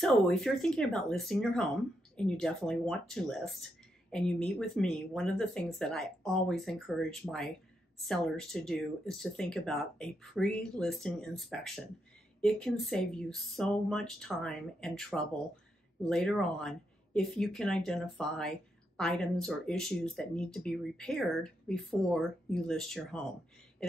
So if you're thinking about listing your home and you definitely want to list and you meet with me, one of the things that I always encourage my sellers to do is to think about a pre-listing inspection. It can save you so much time and trouble later on if you can identify items or issues that need to be repaired before you list your home. It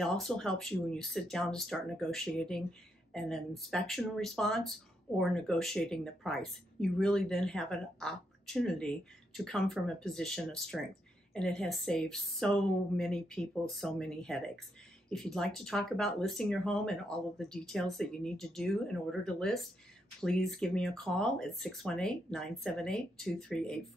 also helps you when you sit down to start negotiating an inspection response or negotiating the price. You really then have an opportunity to come from a position of strength. And it has saved so many people so many headaches. If you'd like to talk about listing your home and all of the details that you need to do in order to list, please give me a call at 618-978-2384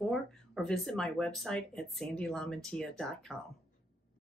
or visit my website at sandielamantia.com.